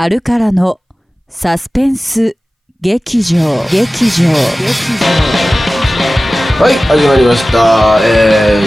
アルカラのサスペンス劇場。劇場。はい、始まりました。え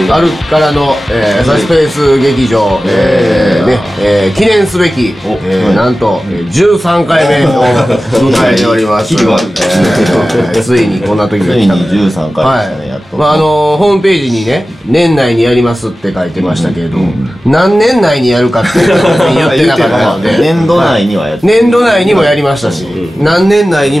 ー、あるからの、えー、サスペンス劇場、えー、ね、えー、記念すべき、えー、なんと、えー、13回目を迎えております。えー、ついにこんな時がついに来たので。13回でしたね、やっと。まああのホームページにね年内にやりますって書いてましたけれども、何年内にやるかって言ってなかったので年度内にはやって年度内にもやりましたし、何年内に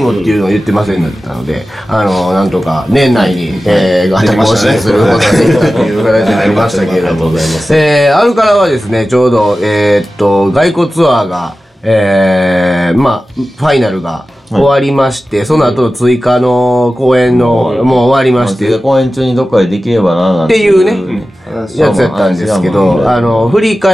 もっていうのを言ってませんだったので、あのなんとか年内に、えー、ガタ更新することができたという形になりましたけれども、えー、あるからはですね、ちょうど、えーっと、外交ツアーが、えー、まあ、ファイナルが終わりまして、その後追加の公演の、もう終わりまして、公演中にどっかでできればなっていうね、やつやったんですけど、あの、振り替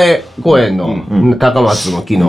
え公演の高松も昨日、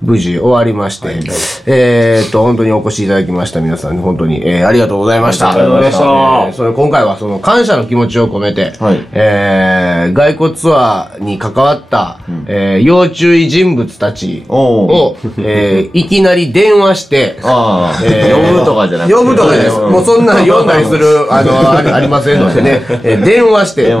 無事終わりまして、えーっと、本当にお越しいただきました皆さん、本当に、えーありがとうございました。ありがとうございました。えーそれ今回はその感謝の気持ちを込めて、はい。えー外国ツアーに関わった、えー要注意人物たちを、えーいきなり電話して、えー呼ぶとかじゃなくて。呼ぶとかです。もうそんな読んだりする、あの、ありありませんのでね、えー電話して、電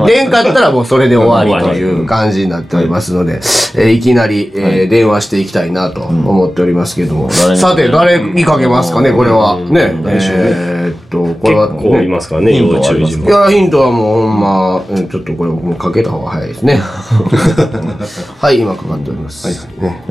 話電かったらもうそれで終わりという感じになっておりますので、えーいきなり、えー電話していきたいなと思っておりますけども。さて、誰にかけますかね、これは。ね。えーっと、これは、こういますからね、ヒントはあります要注意。いや、ヒントはもうほんま、うんちょっとこれもうかけた方が早いですね。はい、今かかっております。ね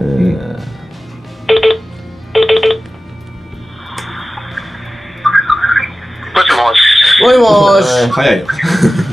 もしもし。もしもーし。早いよ。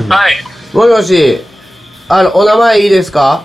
はい。もしもし。あの、お名前いいですか？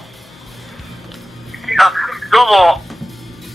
あ、どうも。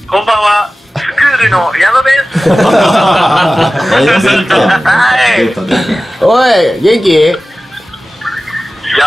こんばんは。スクールの矢野です。はい。おい、元気？や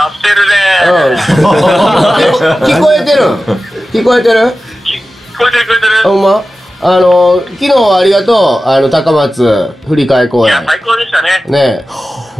ってるうん。ね。聞こえてる聞こえてる？聞こえてる聞こえてる。ほんま？あの、昨日はありがとう。あの、高松振り替え公演いや、。最高でしたね。ねえ。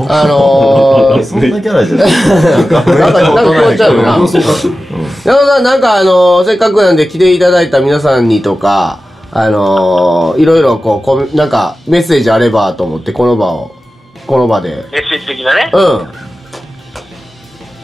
あのー、そんなキャラじゃない。なんか、なんかちゃうよな。山田さん、なんかあのーせっかくなんで来ていただいた皆さんにとか、あのー、いろいろこうこう、なんかメッセージあればと思って、この場を、この場で。メッセージ的なね。うん。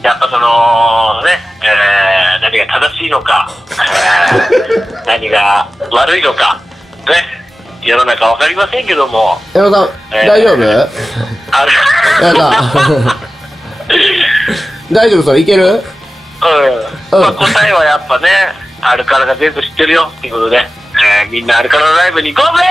やっぱその、ね、えー、何が正しいのか、えー、何が悪いのか、ね。世の中わかりませんけども、山田さん、えー大丈夫？ある。山田さん。大丈夫それいける？うん。まあ答えはやっぱね、アルカラが全部知ってるよっていうことで、えー、みんなアルカラのライブに行こうぜ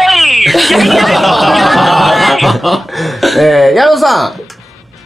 えー、矢野さん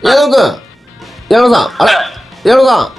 矢野くん矢野さんあれ？矢野さんは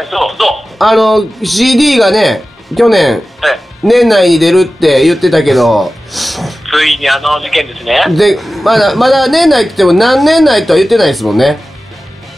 い、そう、そう。あの CD がね去年え年内に出るって言ってたけどついにあの事件ですね。でまだまだ年内って言っても何年内とは言ってないですもんね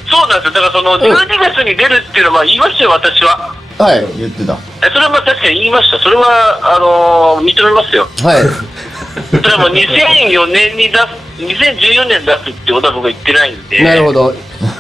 そうなんですよ。だからその、12月に出るっていうのはまあ言いましたよ、私は。はい言ってた。えそれはまあ確かに言いました。それは、あのー認めますよ。はい それはもう2004年に出す、2014年出すってことは僕は言ってないんで。なるほど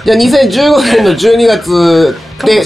じゃあ2015年の12月で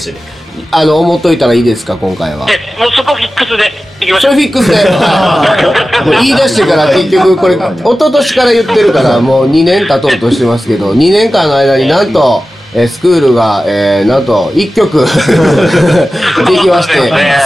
あの思っといたらいいですか今回は。え、もうそこフィックスでいきましょう。それフィックスで、は いもう言い出してから結局これ一昨年から言ってるからもう2年経とうとしてますけど2年間の間になんと、えースクールが、えーなんと1曲 できまして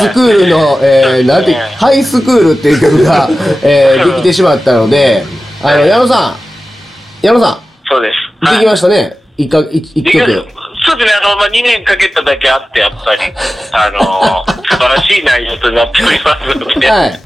スクールの、えーなんてハイスクールっていう曲が、えーできてしまったのであの矢野さん。矢野さそうです。んできましたね1か一曲。そうですね、あの、まあ、2年かけただけあって、やっぱり、あのー、素晴らしい内容となっておりますので、はい。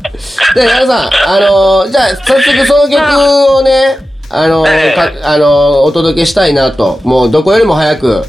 で、矢野さん、あのーじゃあ、早速その曲をね、あのーええ。かあのーお届けしたいなと。もう、どこよりも早く、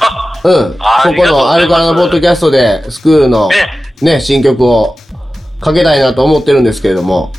あ、うん。ここのアルカラのポッドキャストで、スクールの、ね、新曲をかけたいなと思ってるんですけれども。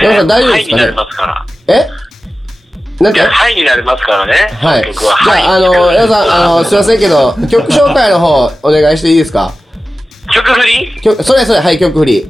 矢野さん、大丈夫ですかね？ハイになりますから。えなんていになりますからね。はい。曲はじゃあ、あのー矢野さん、あのー すいませんけど、曲紹介の方、お願いしていいですか？曲振り？曲、それそれ、はい、曲振り。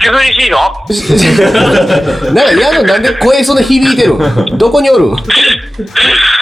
曲振りしいの？なんか、矢野なんで声そんな響いてるん？どこにおるん？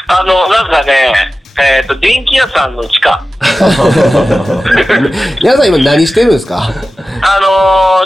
あの、なんかね、えっ、と、電気屋さんの地下。皆さん今何してるんですか？あ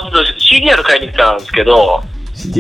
のー、ちょっと CDR 買いに来たんですけど、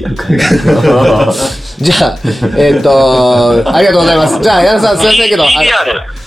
じゃあ、えっ、とありがとうございます。じゃあ、矢野さんすいませんけど、あ。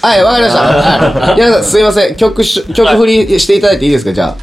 はい、わかりました。はい。矢野さんすいません。曲し、曲振りしていただいていいですか？じゃ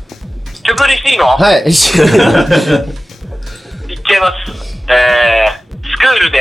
曲にしていいの？あ。はい。いっちゃいます。えー、スクールで、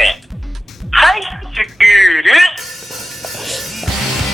はい、スクール。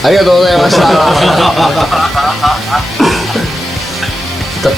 ありがとうございました。この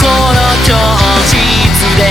教室で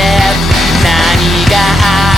何が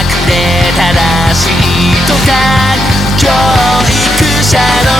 悪で正しいとか教育者の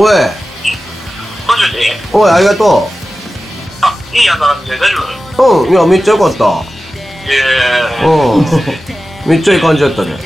おい、もしもし？おい、ありがとあ、いいやなんで大丈夫？う。うん、いや、めっちゃよかった。えうん。めっちゃいい感じだったね。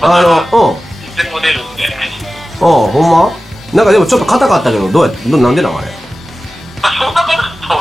あの、うん。ー、いつでも出るんで。ああ、ほんま？なんかでもちょっと硬かったけど、どうやどなんでなんあれ？あ、そんなことだった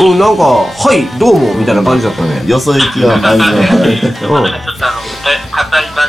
俺。うん、なんか、はい、どうも、みたいな感じだったね。よそ行きは感じのうん。なんかちょっとあの、硬い感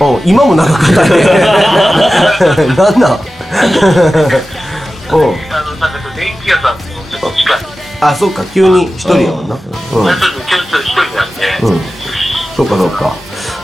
うん、今もなんか硬いね。なんなん？うん。あの、なんか電気屋さんとちょっと近い。あ、そっか、急に一人やもんな。うん。ちょっと、ちょっと一人なんで。うん。そっかそっか。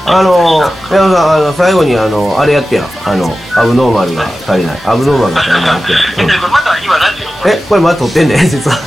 あのー、矢野さん、あの、最後に、あの、あれやってや。あの、アブノーマルが足りない。アブノーマルが足りないやってや。え、これまだ今ラジオこれ。え、これまだ撮ってんね実は。あ、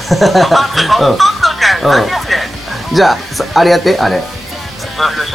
ほとんどかい。何やってんじゃあ、そあれやって、あれ。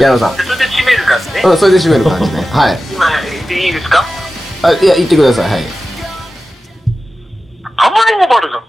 矢野さんでそれで締めるからね。うん、それで締める感じね。はい。今、いいですか？あ、いや、言ってください。はい。あまりもバルだ。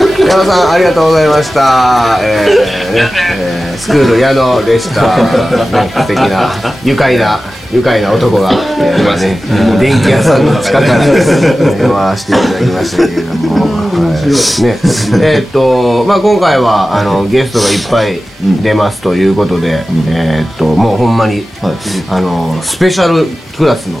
矢野さん、ありがとうございました。えーねえースクール矢野でした。ね、素敵な、愉快な、愉快な男が、えー今ね、電気屋さんの近くから電話していただきましたけれども、はい、ね、えーっと、まあ今回は、あの、ゲストがいっぱい出ますということで、えーっと、もうほんまに、はいあの、スペシャルクラスの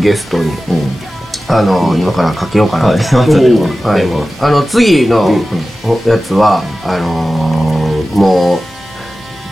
ゲストに、あの、今からかけようかなとはい、あの次のやつは、あのーもう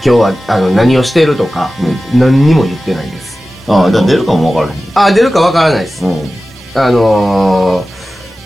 今日はあの何をしてるとか、何にも言ってないですああ、じゃあ出るかも分からへん。あ出るかわからないです、うん。あの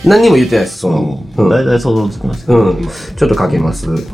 ー、何にも言ってないですそのうん。うん、大体想像つきますけど。うんちょっとかけますもし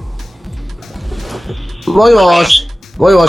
もしもしもしおいおい。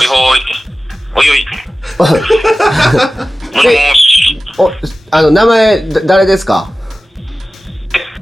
おいおい。もしもし。おあの名前だ誰ですか？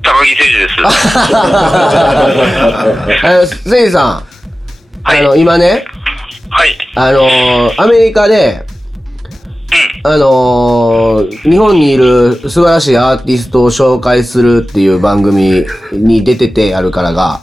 高木誠二です。あのせいじさん、はいあの今ねはい。あのー、アメリカで、あのー、日本にいる素晴らしいアーティストを紹介するっていう番組に出てて、あるからが、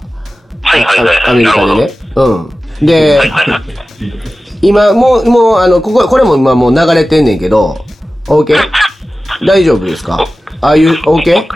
はいはいはい。あアメリカでなるね。うん。で。今、もう、もう、あの、ここ、これも今もう流れてんねんけど、OK? 大丈夫ですか？あいう、OK? オッケ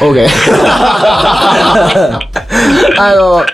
OK あの、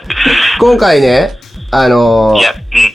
今回ね、あの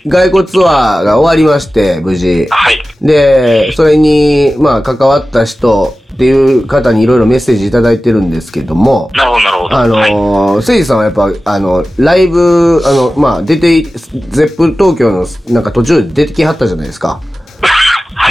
うん。外国ツアーが終わりまして、無事。はい。で、それに、まあ、関わった人っていう方にいろいろメッセージいただいてるんですけども、なるほどなるほど。あはい。のー、せいじさんはやっぱ、あの、ライブ、あの、まあ、出て、ゼップ東京の、なんか途中で出てきはったじゃないですか。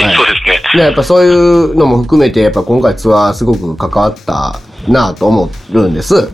はい、そうですね。で、やっぱそういうのも含めて、やっぱ今回ツアーすごく関わったなぁと思るんです。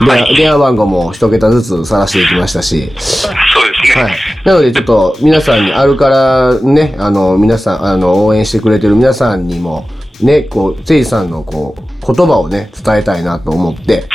で、はい電話番号も一桁ずつ晒していきましたし。そうですね。はい。なのでちょっと皆さんにあるからね、あの、皆さん、あの、応援してくれてる皆さんにも、ね、こう、せいじさんのこう、言葉をね、伝えたいなと思って、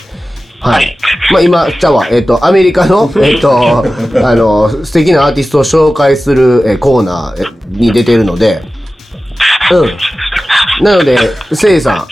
はい。まあ今、じゃあ、えっ、と、アメリカの、えっ、と、あの、素敵なアーティストを紹介する、えーコーナーえに出てるので、うん。なので、せいさん、はい。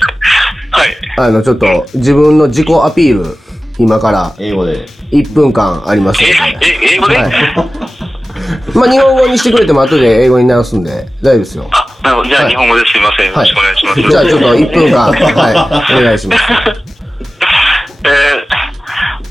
あの、ちょっと、自分の自己アピール、今から英語で。1分間ありますのえ、で。え、英語で、はい。まあ、日本語にしてくれても後で英語に直すんで、大丈夫ですよ。あ、なるほど。じゃあ、はい日本語ですいません。よろしくお願いします。じゃあ、ちょっと1分間、はい、お願いします。えー、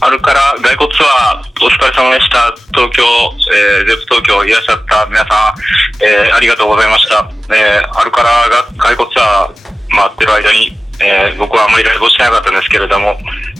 あるから外国ツアー、お疲れ様でした。東京、えー、ゼップ東京いらっしゃった皆さん、えー、ありがとうございました。えー、あるからが外国ツアー回ってる間に、えー、僕はあんまりライブをしてなかったんですけれども、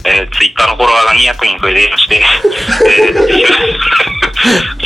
えー、ツイッターのフォロワーが200人増えていまして、えー、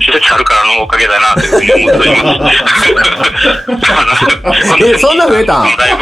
施設あるからのおかげだなというふうに思っております。えそんな増えたん？増え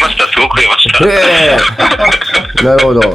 ました。すごく増えました。ええなるほど。め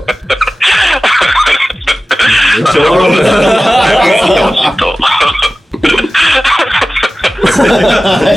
っちゃおもろい。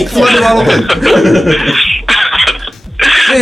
いつまで笑ってん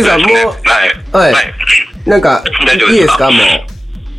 のさん、もう、はい。はいなんか、いいですか、もう。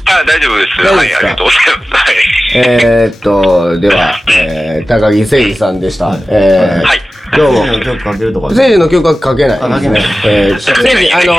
あ、大丈夫です。はい、大丈夫ですか？ありがとうございます。はい。えー、っと、では、えー、高木誠二さんでした。えーはいどうも。曲かけるとか。誠二の曲は書けないですね。えー、誠二、あの、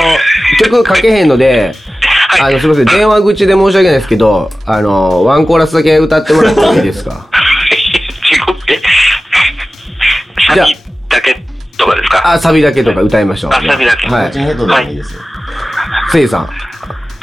曲書けへんので、あの、すみません、電話口で申し訳ないですけど、あの、ワンコーラスだけ歌ってもらってもいいですか？地獄で、じゃあサビだけとかですか？あ、サビだけとか歌いましょう。あサビだけはいマッチ。ンヘッドでもいいですよ。誠二さん。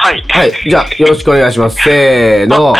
はい。はい。じゃあ、よろしくお願いします。せーの。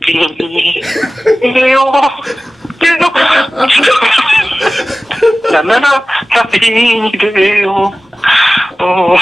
旅に出よう。出よう。ななら、旅に出よう。おー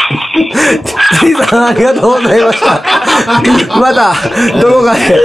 せいさん、ありがとうございました。また、どこかで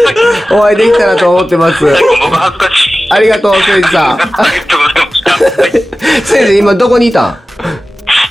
お会いできたらと思ってます。ありがとう、せいじさん。ありがとうございました。はいせいじ、今どこにいたん？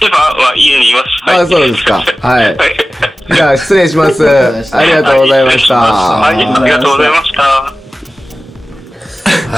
今は家にいます。あそうですかはいはい。じゃあ、失礼します。ありがとうございました。はい、ありがとうございました。は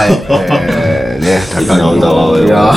い。えー、ね、好きな歌は、いや。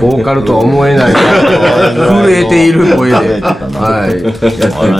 ボーカルとは思えない、震えている声で、はい、やってく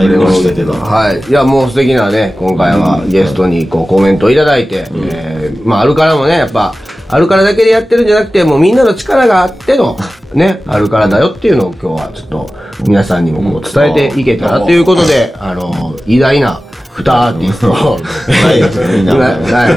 れましたけど、はい。いや、もう素敵なね、今回はゲストにこうコメントをいただいて、えーまあ、あるからもね、やっぱ、あるからだけでやってるんじゃなくて、もうみんなの力があっての、ね、あるからだよっていうのを今日はちょっと皆さんにもこう伝えていけたらということで、あの、偉大な二アーティスト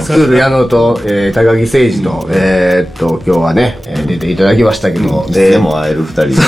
スクール矢野と、えー、高木誠二と、えー、っと、今日はね、えー出ていただきましたけど、でも会える二人で。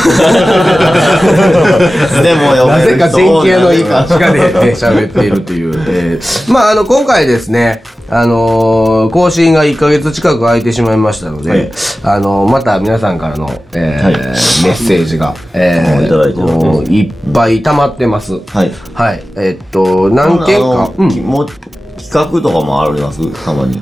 でも呼なぜかべる人電気屋のいいか地下で、ね、喋っているという。えーまあ、あの、今回ですね、あのー更新が1ヶ月近く空いてしまいましたので、はいあのーまた皆さんからの、えーはいメッセージが、えもういただいてういっぱい溜まってます。はい。はい。えっと、何件か。うん。もう企画とかもあります？たまに。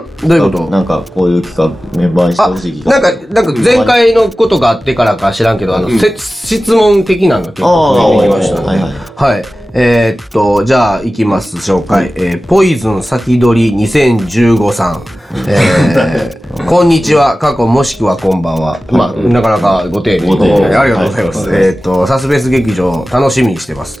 どういうこと？なんかこういう企画、メンバーにしてあほしい企画。なんか、なんか前回のことがあってからか知らんけど、あの、せ質問的なのが結構出てきましたので、あーはいはいえーっと、じゃあ、行きます、紹介。えーポイズン先取り2015さん。えーこんにちは、過去もしくはこんばんは。まあ、なかなかご丁寧に。ありがとうございます。はい。えーっと、サスペンス劇場、楽しみにしてます。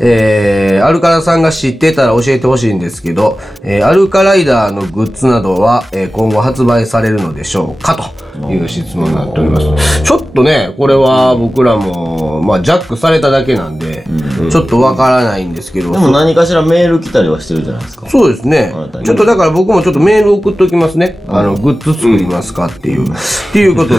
えーアルカラさんが知ってたら教えてほしいんですけど、えーアルカライダーのグッズなどは、えー今後発売されるのでしょうか？という質問になっております。ちょっとね、これは僕らも、まあ、ジャックされただけなんで、ちょっとわからないんですけど、でも何かしらメール来たりはしてるじゃないですか。そうですね。ちょっとだから僕もちょっとメール送っときますね。あの、グッズ作りますかっていう。っていうこと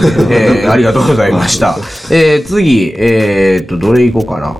で、えーありがとうございました。えー、次、えーっと、どれいこうかな。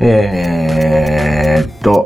えーっと、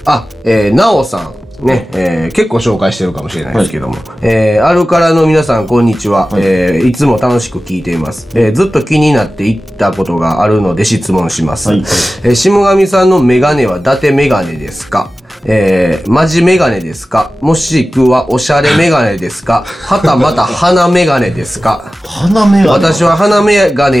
あ、えー、なおさん。ね、えー結構紹介してるかもしれないですけども。えー、アルカラの皆さん、こんにちは。えーいつも楽しく聞いています。えーずっと気になっていったことがあるので質問します。はいえー下上さんのメガネは伊達メガネですか？えー、マジメガネですか？もしくはおしゃれメガネですか？はたまた鼻メガネですか？鼻目が私は鼻メガネ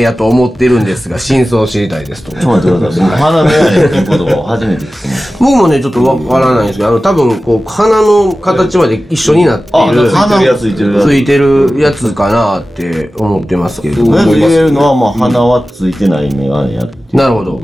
やと思ってるんですが、真相を知りたいですと。ちょっと待ってください。鼻目がねっていう言葉を初めて聞きました僕もね、ちょっとわからないんですけど、あの、多分、こう、鼻の形まで一緒になっている、鼻ついてるやつ。ついてるやつかなって思ってますけれども。とりあえず言えるのはまあ鼻はついてない眼鏡やってなるほど。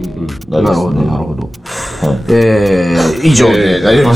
なるほど、なるほど。えー、以上で。えー。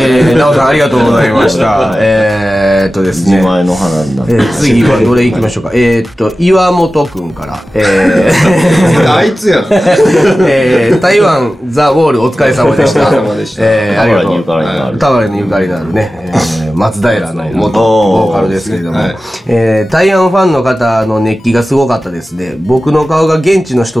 えー、なおさんありがとうございました。えーっとですね。自前の鼻になってえー次はどれ行きましょうか？えーっと、岩本くんから。えー あいつやん。えー、台湾ザ・ウォールお疲れ様でした。えー、ありがとう。田原にゆかりのある田原にゆかりのあるね、えー、松平の元ボーカルですけれども、はいえー、台湾ファンの方の熱気がすごかったですね。僕の顔が現地の人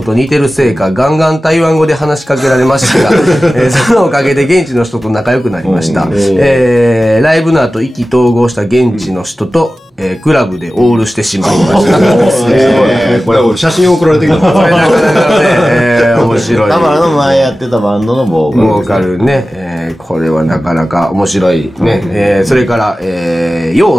と似てるせいか、ガンガン台湾語で話しかけられましたが、えー、そのおかげで現地の人と仲良くなりました。えー、ライブの後意気投合した現地の人と、えー、クラブでオールしてしまいました。えーこれ俺写真送られてきた。これなかなかね、えー、面白い。田原の前やってたバンドのボーカルボーカルね、えーこれはなかなか面白いね。えーそれから、えー、よ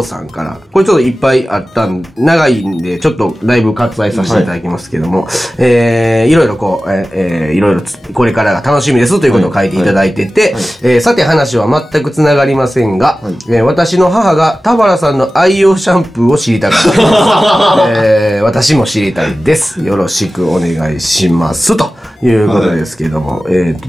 うさんから、これちょっといっぱいあったん、長いんで、ちょっとライブ割愛させていただきますけども、えーいろいろこう、えーえーいろいろつこれからが楽しみですということを書いていただいてて、えーさて話は全くつながりませんが、えー私の母が田原さんの愛用シャンプーを知りたかった。えー私も知りたいです。よろしくお願いします。ということですけども、えーと、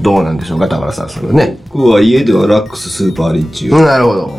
どうなんでしょうか、田原さん、それはね。僕は家ではラックススーパーリッチをうんなるほど。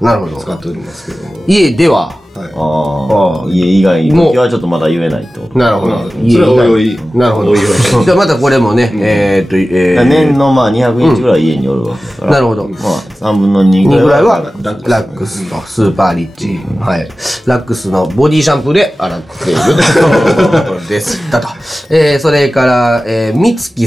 なるほど。使っておりますけども。家では、ああ家以外の時はちょっとまだ言えないってこと。なるほど。それはおいおい。なるほど。おいおいじゃあまたこれもね、えーっと、えー、年のまあ200日ぐらい家におるわけだから、なるほど。まあ3分の2 2ぐらいぐらいははラックスとスーパーリッチ、はい。ラックスのボディシャンプーで洗っているということでしたと。えー、それから、えー、みつき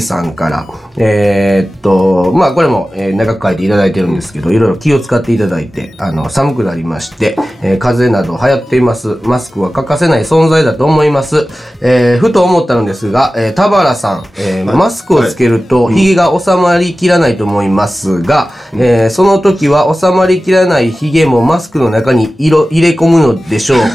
さんから、えーっと、まあこれも、えー長く書いていただいてるんですけど、いろいろ気を使っていただいて、あの、寒くなりまして、えー風邪など流行っています。マスクは欠かせない存在だと思います。えー、ふと思ったのですが、えー、田原さん、えーマスクをつけると、髭が収まりきらないと思いますが、えーその時は収まりきらない髭もマスクの中に色入れ込むのでしょう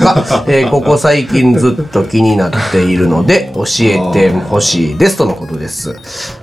か、えーここ最近ずっと気になっているので、教えてほしいです、とのことです。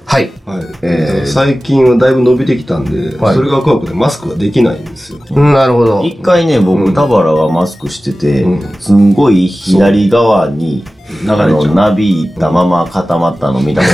はい。はい。えー最近はだいぶ伸びてきたんで、はいそれが怖くてマスクはできないんですよ。なるほど。一回ね僕田原がマスクしてて、すんごい左側にあのなびいたまま固まったの見たこ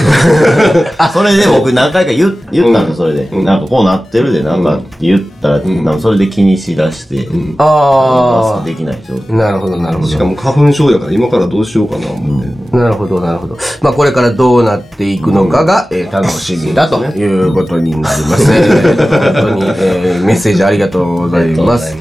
と。それで僕何回か言う言ったんですそれで、なんかこうなってるでなんかって言ったら、なんかそれで気にしだして、マあスクできないでしょあ、なるほど、なるほど。しかも花粉症やから今からどうしようかな思って。なるほど、なるほど。まあ、これからどうなっていくのかが、えー楽しみだということになりますね。えー本当に、えーメッセージありがとうございます。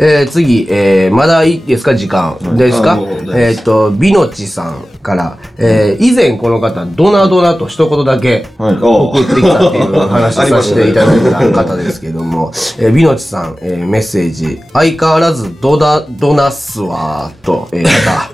えー次、えーまだいいですか？時間。ですか？えでっと、ビノチさんから、えー以前この方、ドナドナと一言だけはい。送ってきたっていう話をさせていただいた方ですけども、えー、ビノチさん、えーメッセージ、相変わらずドダ、ドナスワーと、えーまた、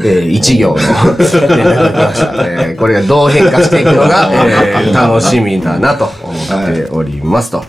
えー一行の。えーこれがどう変化していくのが、えー楽しみだなと思っておりますと。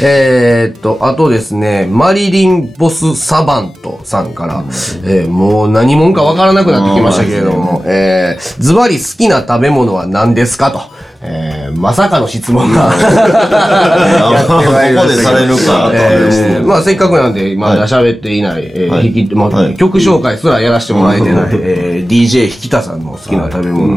えーっと、あとですね、マリリン・ボス・サバントさんから、えーもう何者かわからなくなってきましたけれども、えーズバリ好きな食べ物は何ですかと。えーまさかの質問が。やってまいりましたけど。ここでされるか。えーまあせっかくなんでまだ喋っていない、えーはい。引きまあはい。曲紹介すらやらせてもらえてない、えー DJ 引田さんの好きな食べ物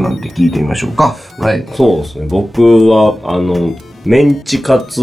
なんて聞いてみましょうか。はい。そうですね。僕は、あの、メンチカツ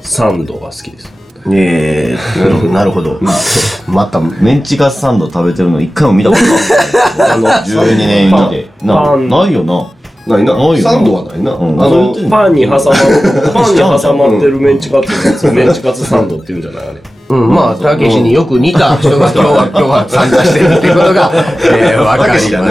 サンドが好きです。えー、なるほど、なるほど。また、メンチカツサンド食べてるの一回も見たことない。あの、12年見て。なパン。ないよなないな。ないサンドはないな。うん。あの、パンに挟ま、パンに挟まってるメンチカツのやつをメンチカツサンドって言うんじゃないあれ。うん、まあ、たけしによく似た人が今日は、今日は参加してるっていうことが、えー、わかりました。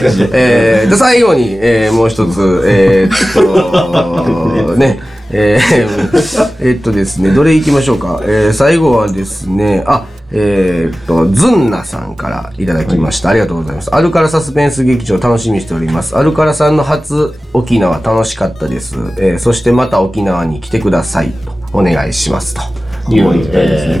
えー、で、最後に、えー、もう一つ、えー、っと、ね、えー、えーっとですね、どれ行きましょうか。えー、最後はですね、あ、えーっと、ズンナさんからいただきました。ありがとうございます。アルカラサスペンス劇場楽しみにしております。アルカラさんの初沖縄楽しかったです。えーそしてまた沖縄に来てくださいとお願いしますと。いう、え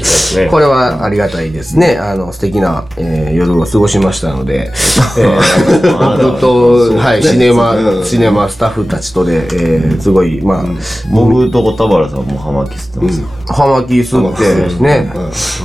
ーこれはありがたいですね。あの、素敵な、えー夜を過ごしましたので、えー僕 と、はい、シネマ、シネマスタッフたちとで、えーすごい、まあ、僕とこ田原さんも葉巻吸ってますよ。葉巻吸ってね、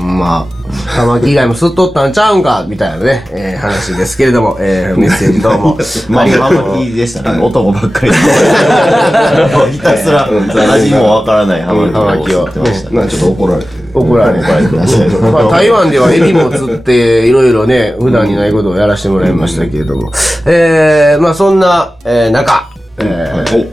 まあ、葉巻以外も吸っとったんちゃうんか、みたいなね、えー話ですけれども、えー メッセージどうも。まあ、葉巻でしたね。男ばっかりで。ひたすら味もわからない葉巻を吸ってました。怒られて。怒られて。まあ、台湾ではエビも釣って、いろいろね、普段にないことをやらせてもらいましたけれども、えー、まあそんな、えー、中、えー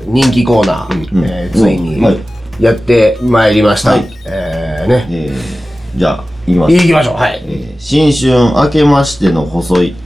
人気コーナー、えーついにはいやってまいりました。はいえー、ね。えーじゃあ、言います。行きましょう。はい。えー新春明けましての細い、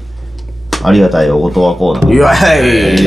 ありがたいお言葉コーナー。いやはい。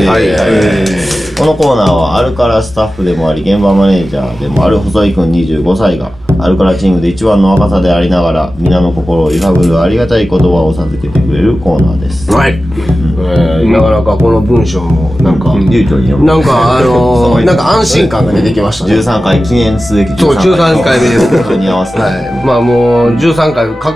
はいはい。このコーナーはアルカラスタッフでもあり現場マネージャーでもある細井くん25歳がアルカラチームで一番の若さでありながら皆の心を揺さぶるありがたい言葉を授けてくれるコーナーです。はい。えー、なかなかこの文章も、なんか、流暢に読む。なんかあのー、なんか安心感が出てきましたね。13回記念すべきそう13回目ですに合わせて。はい。まあもう、13回欠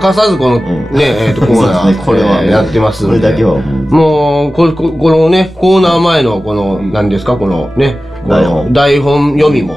かさずこの、ね、えっ、と、コーナー、ねこれはえーやってます。これだけはもうもう、こここのね、コーナー前の、この、何ですか、このね、この台本。読みも、ん。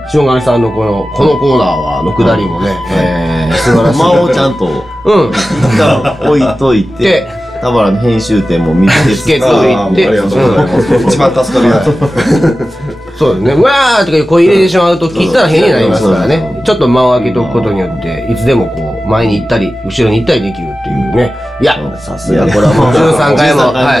塩上さんのこの、このコーナーは、のくだりもね、えー、素晴らしい。間をちゃんとうん。一旦置いといて。で、田原の編集点も見つけつけといて、ありがとうございます。一番助かるやつ。そうですね。わーとか声入れてしまうと切ったら変になりますからね。ちょっと間を空けとくことによって、いつでもこう、前に行ったり、後ろに行ったりできるっていうね。いや、さすがいや、これはもう13回も、13回は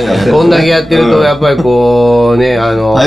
い目。こんだけやってると、やっぱりこう、ね、あの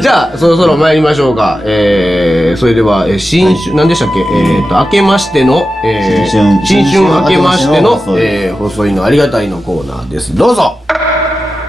じゃあ、そろそろ参りましょうか。えー、それでは、えー新春、何でしたっけ？えーと、明けましての、えー、新春明けましての新春明けましての、えー、細いのありがたいのコーナーです。どうぞ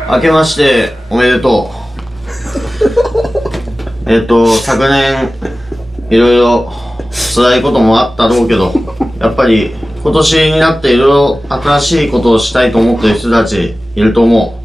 明けましておめでとう。えっと、昨年、いろいろ辛いこともあったろうけど、やっぱり今年になっていろいろ新しいことをしたいと思ってる人たちいると思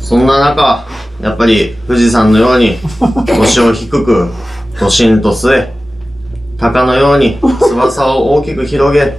う。そんな中、やっぱり富士山のように腰を低く、ドシンと据え、鷹のように翼を大きく広げ、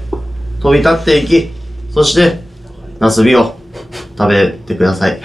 飛び立っていき、そして、ナスビを食べてください。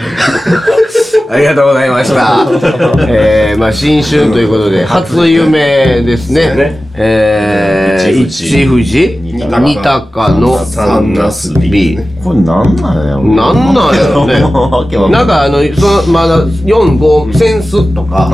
ありがとうございました。えー、まあ新春ということで、初夢ですね。えー、一富士、二鷹の三ナスビ。これなんなんやろな。んなんやろね。なんかあの、その、まだ4、5、センスとか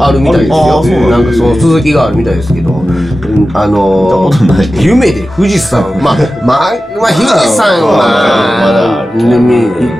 あるみたいですあよ。なんかその続きがあるみたいですけど、うん。あのー、夢で富士山、まあ、まあ、まあ、富士山まだは、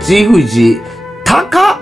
一富士、高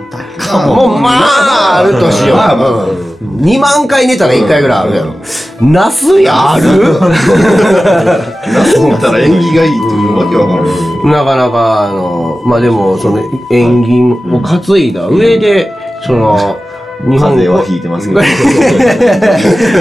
も。うまあ、あるとしよう。うん2万回寝たら1回ぐらいあるやろ。ナスや？ある？ナス見たら縁起がいいっていうわけわからん。なかなか、あの、まあでも、その、縁起を担いだ上で、その、日本風邪はひいてますけど。はい風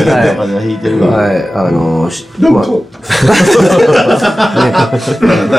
邪はひいてる。はい、あの、しまあ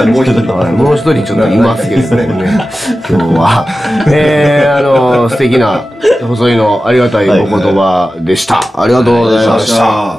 もう一人。はい、もう一人ちょっといますけれどもね、今日は。えー、あの、素敵な、細いのありがたいお言葉でした。ありがとうございました。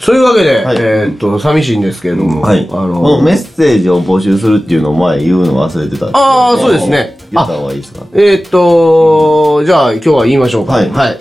そういうわけで、はいえーっと、寂しいんですけれども、はい。あこのの、メッセージを募集するっていうのを前言うの忘れてたんですけどあーそうですね言った方がいいですか？えーっと、じゃあ今日は言いましょうか。はいはい。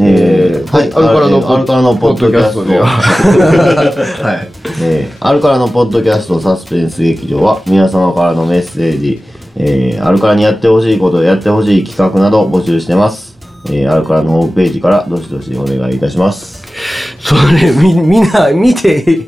えー、はい。アルカラのアルカラのポッドキャストでは。はい。えー、アルカラのポッドキャストサスペンス劇場は皆様からのメッセージ、えー、アルカラにやってほしいこと、やってほしい企画など募集してます。えー、アルカラのホームページからどしどしお願いいたします。それ、み、みんな見て、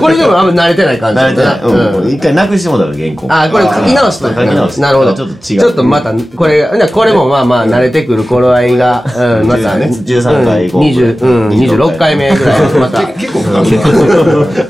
これでもあんま慣れてない感じ慣れてない。うん。うん。一回なくしてもらったら原稿。あ、これ書き直したん書き直したなるほど。ちょっと違う。ちょっとまた、これ、なこれもまあまあ慣れてくる頃合いが、うん、またね。13回以降。うん20うん、26回。目ぐらい、また、結構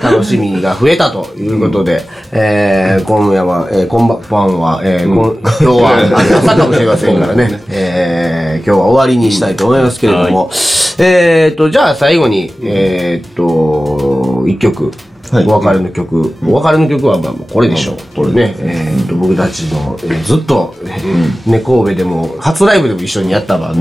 楽しみ。が増えたということで、えー、今夜は、えー、こんばんは、えん。今日は朝かもしれませんから ね、えー、今日は終わりにしたいと思いますけれども、えーと、じゃあ最後に、えーと、の、一曲、はい。お別れの曲、お別れの曲はまあこれでしょう。これね、えーと僕たちの、えーずっと、えーね、神戸でも、初ライブでも一緒にやったバン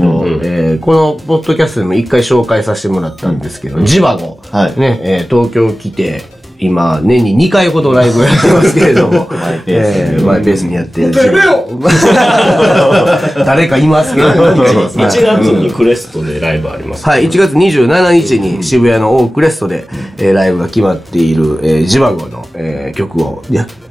ド、えーこのポッドキャストでも一回紹介させてもらったんですけど、ジバゴ、はい。ね、えー東京来て、今、年に2回ほどライブやってますけれども、マイペーマイペースにやって。る。誰かいますけど、1月にクレストでライブあります。はい、1月27日に渋谷のオークレストで、えーライブが決まっている、えージバゴの、えー曲を、いや、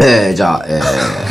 えーじゃあ、え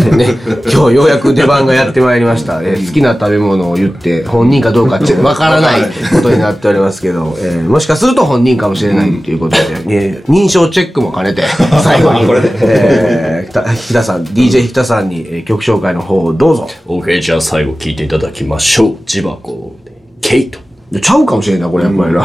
ーね、今日ようやく出番がやってまいりました。えー好きな食べ物を言って、本人かどうかっとわからないことになっておりますけど、えーもしかすると本人かもしれないということで、えー認証チェックも兼ねて、最後に、えー、たひたさん、DJ ひたさんに、えー曲紹介の方をどうぞ。OK、じゃあ最後聞いていただきましょう。ジバコで、ケイト。ちゃうかもしれんない、これやっぱりな。い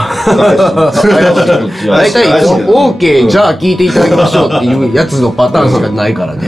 大体、オーケー、じゃあ聞いていただきましょうっていうやつのパターンしかないからね。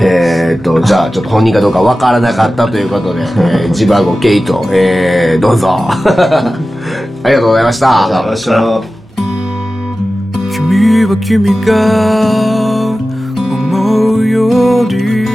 えーっと、じゃあちょっと本人かどうかわからなかったということで、えージバゴ、ケイト、えー、どうぞ。ありがとうございました。君は君が思うより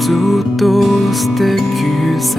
ずっと素敵さ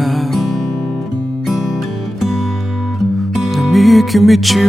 道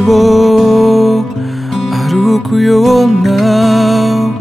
を歩くような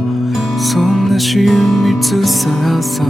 そんな親密ささ。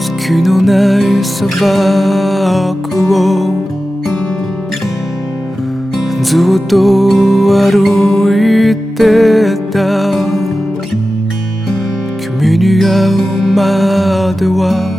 月のない砂漠をずっと歩いてた。君に会うまでは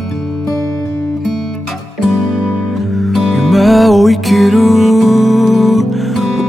を生きる不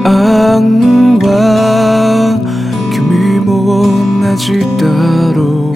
安は君も同じだろう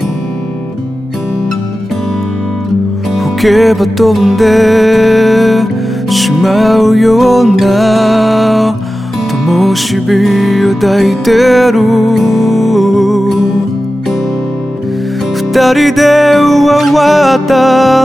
吹けば飛んでしまうような灯火を抱いてる二人では渡れ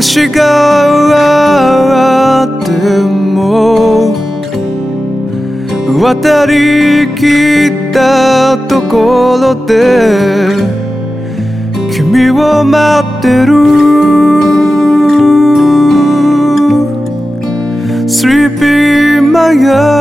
橋があっても渡りきったところで君を待ってる。Sleepy my arms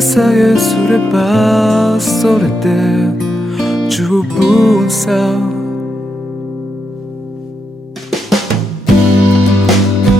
さえすればそれで十分さ。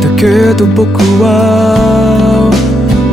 だけど僕は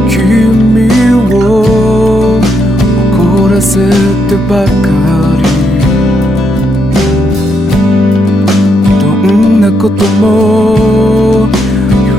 君を怒らせてばかり。どんなことも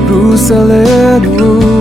許される。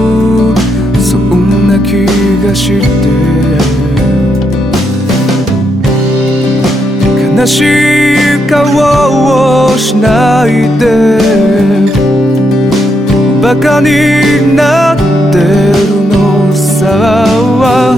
気がして悲しい顔をしないで。バカになってるのさ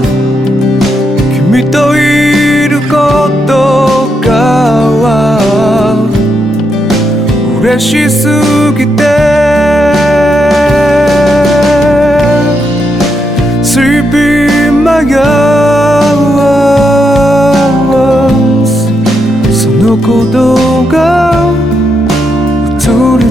君といることがは。嬉しすぎて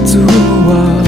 つは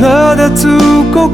苛立つ心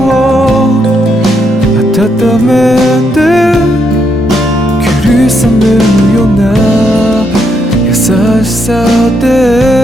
を温めて霧雨のような優しさで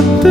果て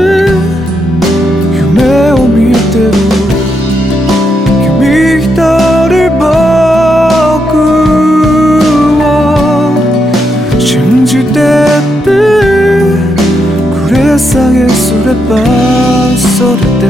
夢を見てる君一人僕を信じててくれさえすればそれで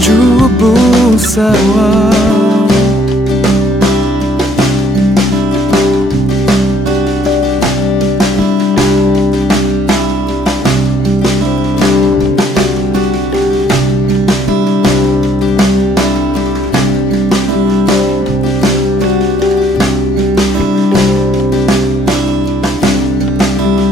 十分さは